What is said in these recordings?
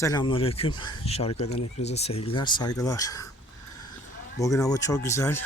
Selamünaleyküm. Şarkıdan hepinize sevgiler, saygılar. Bugün hava çok güzel.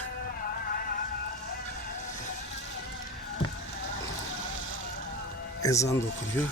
Ezan da okunuyor.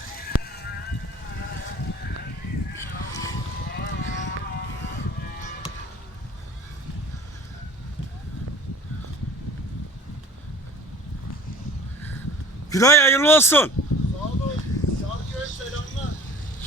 Günay hayırlı olsun.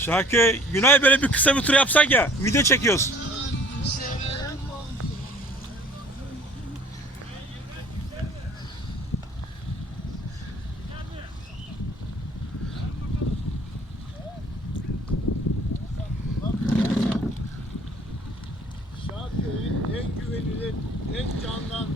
Şarkı Günay böyle bir kısa bir tur yapsak ya. Video çekiyoruz. Şarköy'ün en güvenilir, en candan,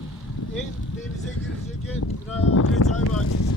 en denize girecek en Güray Çay Bahçesi.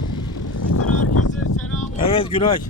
Bütün herkese selam olsun. Evet Günay.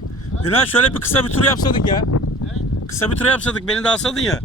Günay şöyle bir kısa bir tur yapsadık ya. He? Kısa bir tur yapsadık beni de alsadın ya. Abi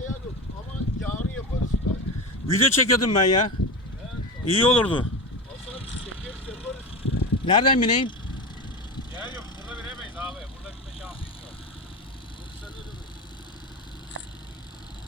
ayar yok ama yarın yaparız. Bak, Video çekiyordum ben ya. he, İyi olurdu. Hasan çekeriz yaparız. Nereden bineyim? Yer yok. Burada binemeyiz abi. Burada bir şansımız yok.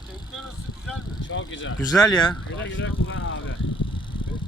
Tekne nasıl güzel mi? Çok güzel. Güzel ya. Güle güle kullan abi.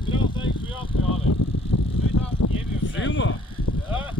Biraz daha suyu atmıyor abi. Suyu da yemiyor. Suyu mu? Ya.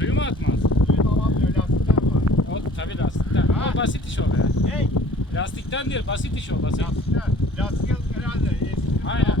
Suyu mu atmaz? Suyu tamamlıyor. Lastikten var. O tabii lastikten. Ama basit iş o be. Ne? Lastikten değil. Basit iş o. Basit. Lastikten. Lastik herhalde. Aynen.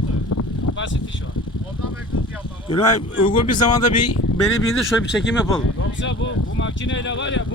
O basit iş o. Ondan bekliyoruz yapmam. Günay uygun bir zamanda bir beni bindir şöyle bir çekim yapalım. Yoksa bu, bu makineyle var ya bu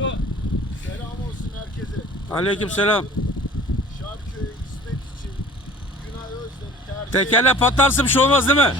Selam olsun herkese. Aleyküm selam. Şarköy İsmet için Günay Özden'i tercih Tekerle patlarsa bir şey olmaz değil mi?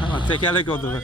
Tamam tekerlek oldu be.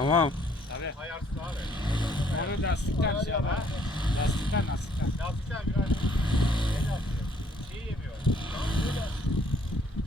Tamam. Tabii. Ayarsız abi. Onu lastikten şey ama. Lastikten lastikten. Lastikten biraz ne lastiği? Şey yemiyor.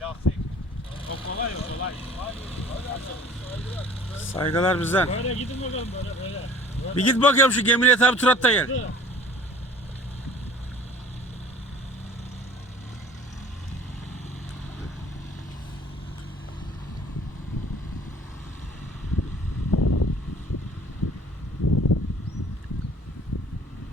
Lastik. O kolay o kolay. Saygılar bizden. Böyle gidin bakalım böyle böyle. Bir git bakayım şu gemiyle tabi tur at da gel.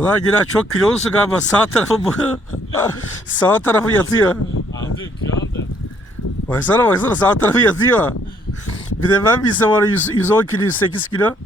Ulan Günay çok kilolusun galiba. Sağ tarafı bu. sağ tarafı yatıyor. Aldı kilo aldı. Baksana baksana sağ tarafı yatıyor. Bir de ben bilsem var 100, 110 kilo 108 kilo. Yok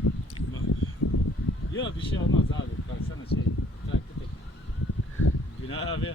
bir şey olmaz abi. Baksana şey. Tek. Günah abi.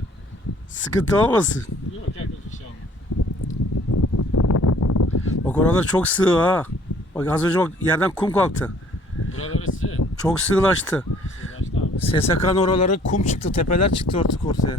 Sıkıntı olmasın. Yok yok bir şey olmaz. Bak orada çok sığ ha. Bak az önce bak yerden kum kalktı. Buraları sığ. Çok sığlaştı. SSK'nın oraları kum çıktı. Tepeler çıktı ortak ortaya.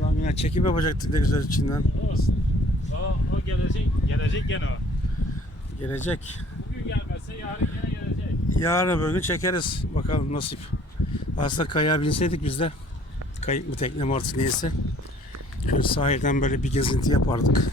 Ulan yine çekim yapacaktık ne güzel içinden. Olsun. O, o gelecek. Gelecek gene o. Gelecek. Bugün gelmezse yarın gene gelecek. Yarın öbür gün çekeriz. Bakalım nasip. Aslında kayaya binseydik biz de. Kayık mı tekne mi artık neyse. Şöyle sahilden böyle bir gezinti yapardık.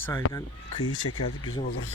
Sahilden kıyıyı çekerdik güzel olurdu.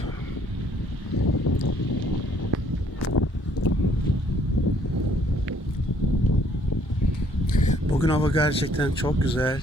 Bugün hava gerçekten çok güzel.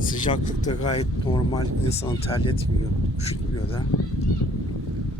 Sıcaklık da gayet normal. İnsan terletmiyor. Üşütmüyor da.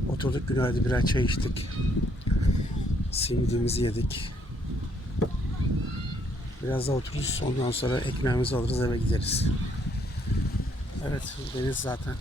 Oturduk günaydın birer çay içtik. Simidimizi yedik. Biraz daha otururuz. Ondan sonra ekmeğimizi alırız eve gideriz. Evet deniz zaten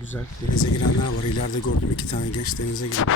güzel. Denize girenler var. İleride gördüm iki tane genç denize giriyor.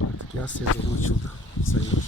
Artık yaz sezonu açıldı sayılır.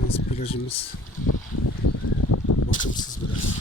Yalnız plajımız bakımsız biraz.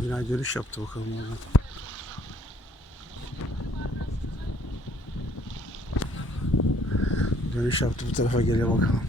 Günay dönüş yaptı bakalım oradan. Dönüş yaptı bu tarafa geliyor bakalım.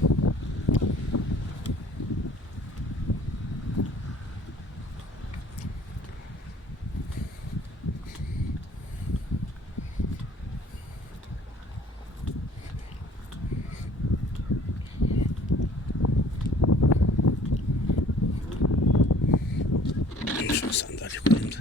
Şu sandalye koyayım da.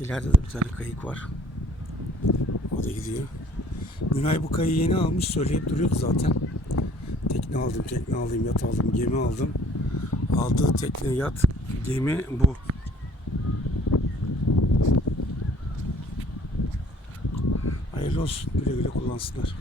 İleride de bir tane kayık var. O da gidiyor. Kayığı yeni almış. Söyleyip duruyordu zaten. Tekne aldım, tekne aldım, yat aldım, gemi aldım. Aldığı tekne, yat, gemi bu. Hayırlı olsun. Güle güle kullansınlar.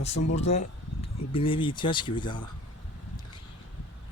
Aslında burada bir nevi ihtiyaç gibi daha.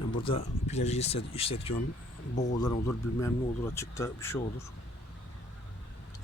Yani burada plajı işlet- işletiyorsun. Boğular olur, bilmem ne olur, açıkta bir şey olur.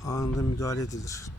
Anında müdahale edilir.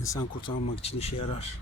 İnsan kurtarmak için işe yarar.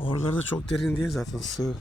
Oraları da çok derin değil zaten sığ.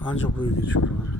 Ancak buraya geçiyor oralar.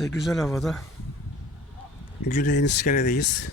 Neyse güzel havada. Güneyin iskeledeyiz.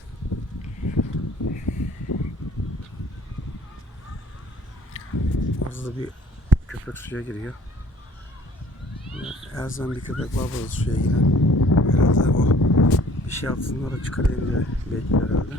Da bir köpek suya giriyor. Her zaman bir köpek var burada suya giren. Herhalde o bir şey yapsınlar da çıkarayım diye belki herhalde.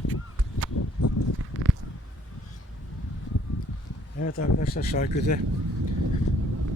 Evet arkadaşlar Şarköy'de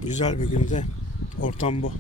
güzel bir günde ortam bu.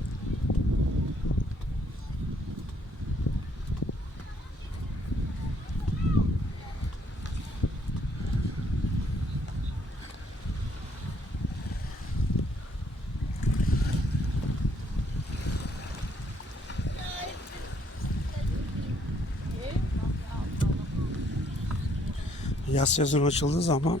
Yaz sezonu açıldığı zaman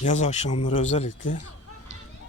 yaz akşamları özellikle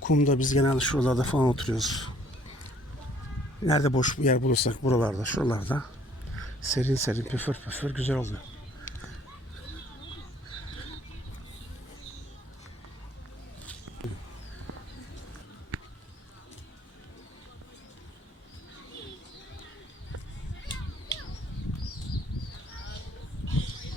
kumda biz genelde şuralarda falan oturuyoruz. Nerede boş bir yer bulursak buralarda, şuralarda serin serin püfür püfür güzel oluyor.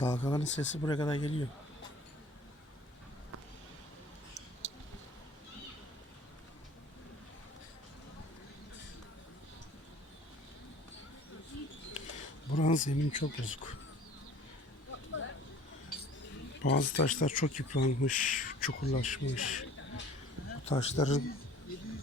Dalgaların sesi buraya kadar geliyor. Buranın zemini çok bozuk. Bazı taşlar çok yıpranmış, çukurlaşmış. Bu taşların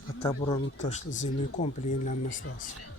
hatta buranın taşlı zemini komple yenilenmesi lazım.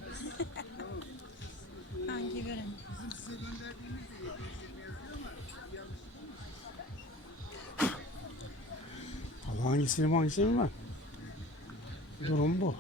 Hangisini hangisini mi? Durum bu.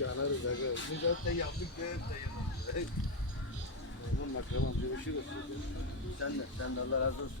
Yanarız aga. Mücadele yaptık göğüs de yanarız. Oğlum bak tamam görüşürüz. Sen de, sen de Allah razı olsun.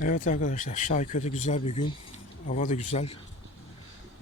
Evet arkadaşlar Şarköy'de güzel bir gün. Hava da güzel.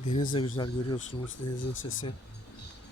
Deniz de güzel görüyorsunuz. Denizin sesi.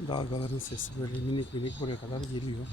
Dalgaların sesi böyle minik minik buraya kadar geliyor.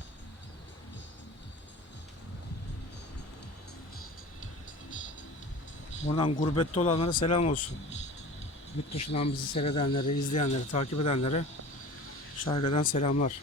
Buradan gurbette olanlara selam olsun. Yurt dışından bizi seyredenlere, izleyenlere, takip edenlere Şarköy'den selamlar.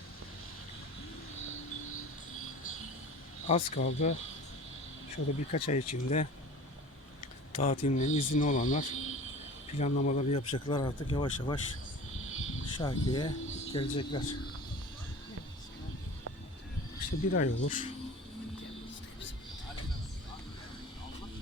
Az kaldı. Şöyle birkaç ay içinde tatilinden izni olanlar planlamaları yapacaklar artık yavaş yavaş Şaki'ye gelecekler. İşte bir ay olur.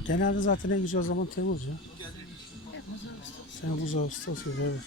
Genelde zaten en güzel zaman Temmuz ya. Temmuz Ağustos gibi evet.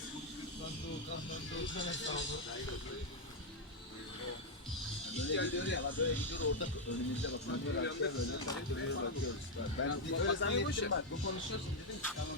Böyle ya böyle gidiyor orada önümüzde bak. Böyle arkaya böyle böyle bakıyoruz. Ben öyle zannettim bak bu konuşuyorsun dedim tamam.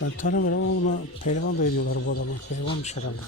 Ben tanımıyorum ama pehlivan da ediyorlar bu adama. Pehlivanmış herhalde.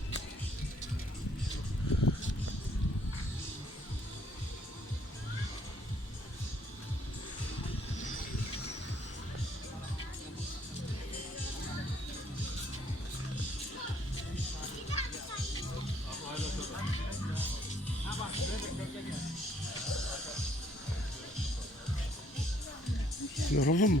Yoruldun mu?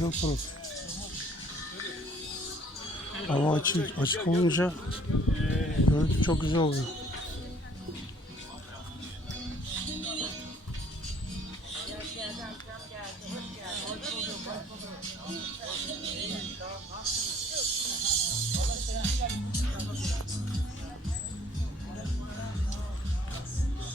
Yok pırıl. Hava açık, açık olunca görüntü çok güzel oluyor.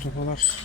Topalar.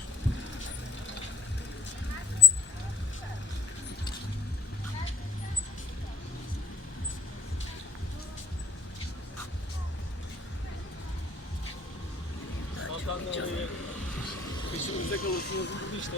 Peşimizde kalırsınız bu işte.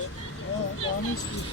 Ha, daha ne istiyorsun?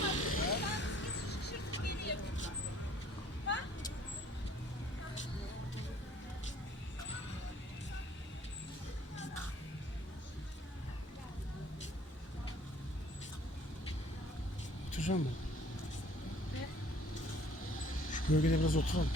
Oturalım.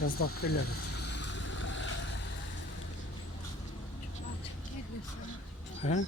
Biraz da haklı ileride. He?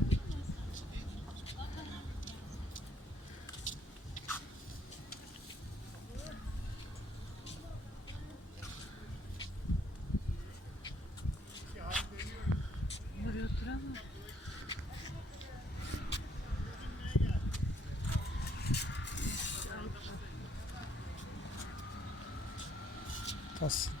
Nossa.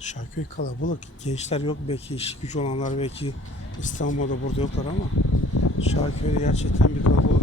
Şarköy kalabalık. Gençler yok belki işi gücü olanlar belki İstanbul'da burada yoklar ama Şarköy'de gerçekten bir kalabalık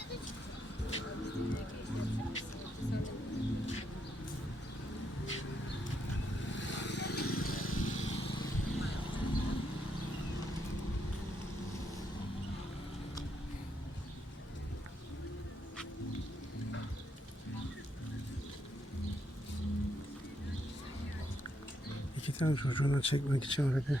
Gerçekten çocuğuna çekmek için öyle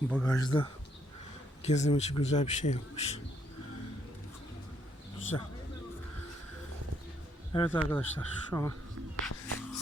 bagajda gezdim için güzel bir şey yapmış. Güzel. Evet arkadaşlar şu an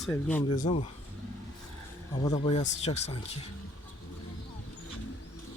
sevgi ondayız ama havada bayağı sıcak sanki.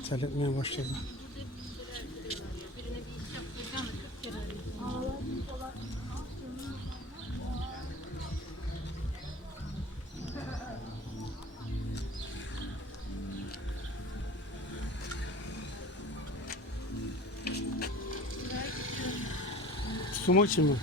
Terletmeye başladı. Tutulmak için mi?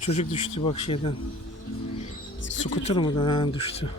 Çocuk düştü bak şeyden. Skuter mı ha, düştü.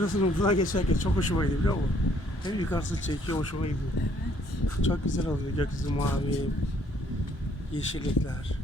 Burasının buradan geçerken çok hoşuma gidiyor biliyor musun? Hem yukarısı çekiyor hoşuma gidiyor. Evet. Çok güzel oluyor. Gökyüzü mavi, yeşillikler.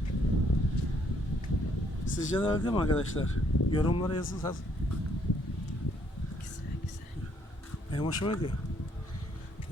Sizce de öyle mi arkadaşlar? Yorumlara yazın. Güzel güzel. Benim hoşuma gidiyor.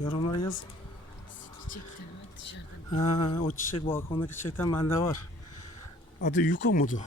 Yorumlara yazın. Çiçekler var dışarıdan. Ha, o çiçek balkondaki çiçekten bende var. Adı Yuko mudu?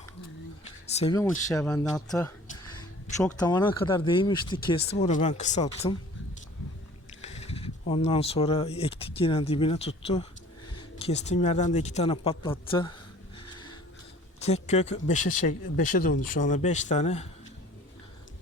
Seviyorum o çiçeği ben de hatta çok tavana kadar değmişti. Kestim onu ben kısalttım. Ondan sonra ektik yine dibine tuttu. Kestiğim yerden de iki tane patlattı. Tek kök 5'e çek 5'e döndü şu anda. 5 tane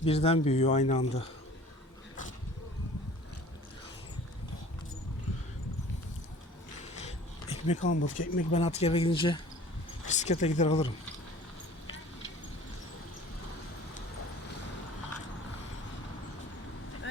birden büyüyor aynı anda. Ekmek almadık. Ekmek ben artık eve gidince bisiklete gider alırım.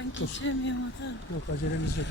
Ben geçemiyorum adam. Yok acelemiz yok.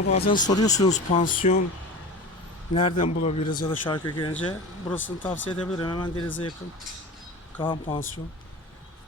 Bana bazen soruyorsunuz pansiyon nereden bulabiliriz ya da şarkı gelince. Burasını tavsiye edebilirim. Hemen denize yakın. Kaan Pansiyon.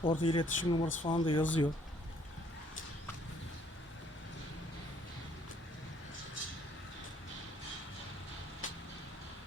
Orada iletişim numarası falan da yazıyor.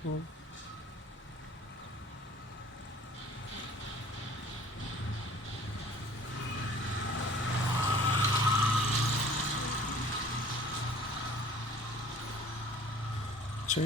Bu-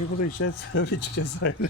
İçeceğiz. Öyle içeceğiz ayrı.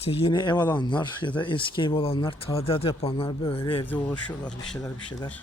İşte yeni ev alanlar ya da eski ev olanlar, tadilat yapanlar böyle evde uğraşıyorlar bir şeyler bir şeyler.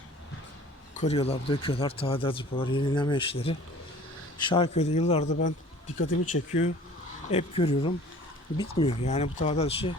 Kırıyorlar, döküyorlar, tadilat yapıyorlar, yenileme işleri. Şarköy'de yıllardır ben dikkatimi çekiyor. Hep görüyorum. Bitmiyor yani bu tadilat işi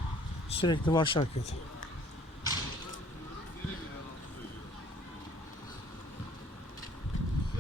sürekli var Şarköy'de.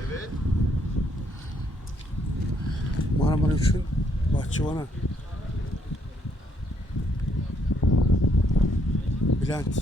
Evet. Marmara 3'ün bahçıvanı. Bülent.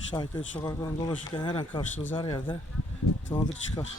Şarköy sokaklarında dolaşırken her an karşınıza her yerde tanıdık çıkar.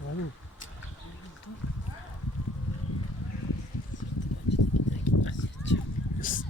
Mı?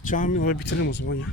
Cami orayı bitirelim o zaman ya.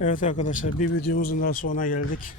Evet arkadaşlar bir videomuzun daha sonuna geldik.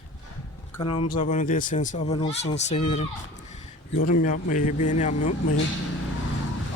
Kanalımıza abone değilseniz abone olsanız sevinirim. Yorum yapmayı, beğeni yapmayı unutmayın.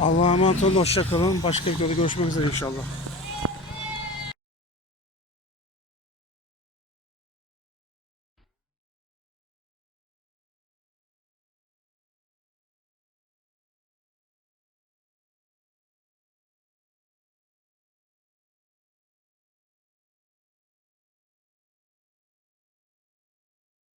Allah'a emanet olun. Hoşçakalın. Başka videoda görüşmek üzere inşallah.